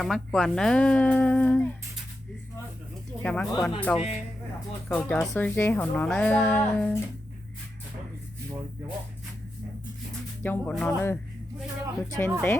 กำมักกวนเนอกำมักกวนเก่าเก่าจอซูเจของ nó เนอจงบน nó เนอกูเชนเด้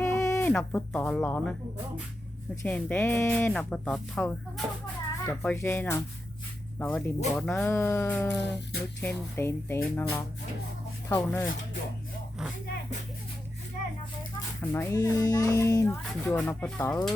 นับปุ๊ต่อหลอเนอกูเชนเด้นับปุ๊ต่อเท่าจะพอเจเนาะเราก็ดิ่มบนเนอลูเชนเต็นเต็นเนาะเราเท่าเนอ nói chùa nó có tớ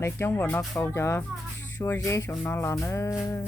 lấy trong vào nó cầu cho xua dế cho nó lò nữa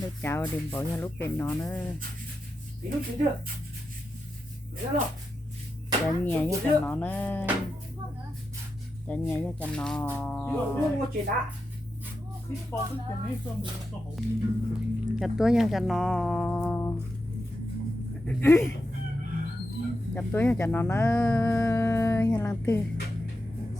nước chảo điểm bộ cho lúc bên nó nữa cho nhẹ cho nó nữa cho nhẹ cho nó cho túi cho nó จับตัวจะนอนเอ้ยยังลังตี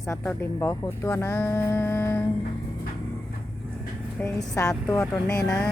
สาตัวดิมบอกหัวตัวเนอะไปสาตัวตัวแน่นะ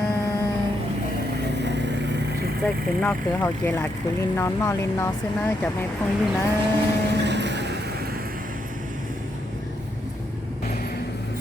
คิดจะคือนอกคือเขาเจลักคือลินนอนนอลินนอซื้อเนอะจะไม่พงอยู่นอะ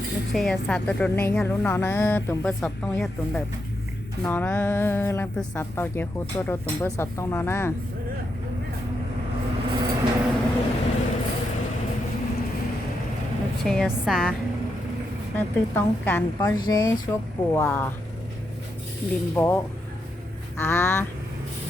ไม่ใช่สาตัวตัวแน่ยารู้นอนเนอะตุ่มเปิดสอบต้องยาตุ่มเด็บ นอนะลังตุสัตว์เต่าเจคูตัวเราตุ่มเบอร์สัตว์ต้องนอนนะลูกเชียซาลังตุต้องการปอเจชัวปัวลิมโบอ่า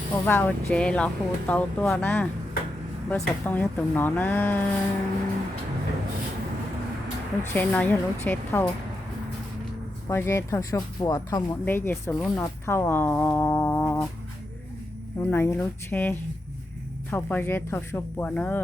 โอว่าโอเจเราหูเต่าตัวนะเบอร์สัตว์ต้องยังตุ่มนอนนะลูกเชนนอนยังลูกเชนเท่า ปอเจเท่าชัวปัวเท่าหมดได้เจสลูนอเท่าอ๋อลูกน้อยยาลูกเชเท่าปอเจเท่าชัวปัวเนอะ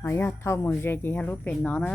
หายาเท่าหมดเจจีฮาลูกเป็นนอนนะ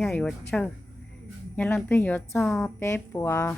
ยาอยู่เชื่อ nhà lần tôi nhớ cho bé bùa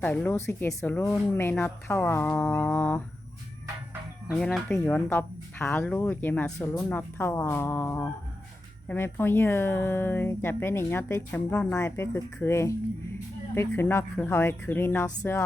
tại lúc sự จะไม่พ่อเยอะจะเป็นหนึ่งยอดไปฉันรออนนายไปคือคือไปคือนอกคือเฮาไอคือรีนอกเสื้อ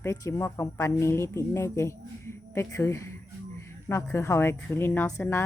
เปจิม่วของปันนี้ลิติเน่เจเปคือนอกคือเฮาไอคือรีนอกเสื้อนะ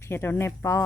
เทียดเนปอ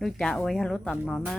ลูกจ๋าโอ้ยฮัลโหต่อหนอนะ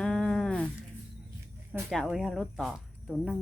ลูกจ๋าโอ้ยฮัลโหต่อตุนั่ง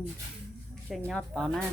จะยอดต่อนะ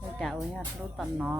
ลูกจ๋าโอ้ยฮัลโหต่อหนอ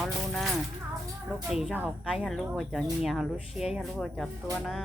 เขารู้นะลูกตีจะหอกไก่ฮะลูกว่าจะเนียฮะลูกเชียฮะลูกว่าจะตัวนะ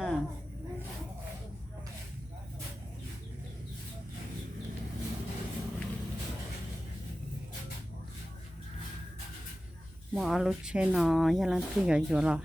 มอวลูเชนอยาลังตีอยู่อยู่หรอ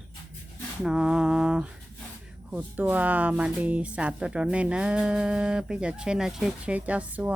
นอหูตัวมาดีสาตัวตัวเน่เนอไปจะเชนะเชเชเจ้าสัว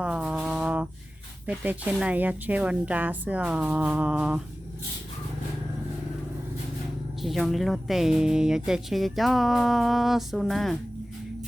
ไปเตเชนายาเชวันดาเสือ chỉ dùng đi lô tệ giờ chế chế cho xu nè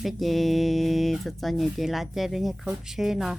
bây giờ thật sự nhẹ chế lá chế đấy nhẹ khâu chế nó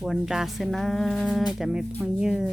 quần ra xưa nè cho mình phong như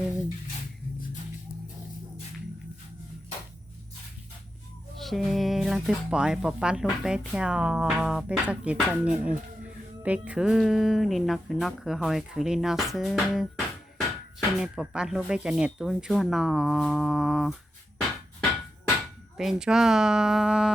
chế là thứ bỏi bỏ bắt lúc bé theo bé cho kịp cho nhẹ bé cứ đi nó cứ nó cứ hỏi cứ đi nó sư cho nên bỏ bắt lúc bé cho nhẹ tuôn chua nó bên cho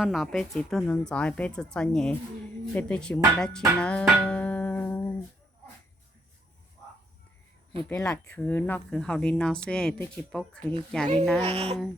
nó bé chỉ tôi nên giỏi bé cho cho nhẹ bé tôi chỉ muốn đã chỉ nó thì bé là cứ nó cứ học đi nó sư tôi chỉ bốc cứ đi trả đi nó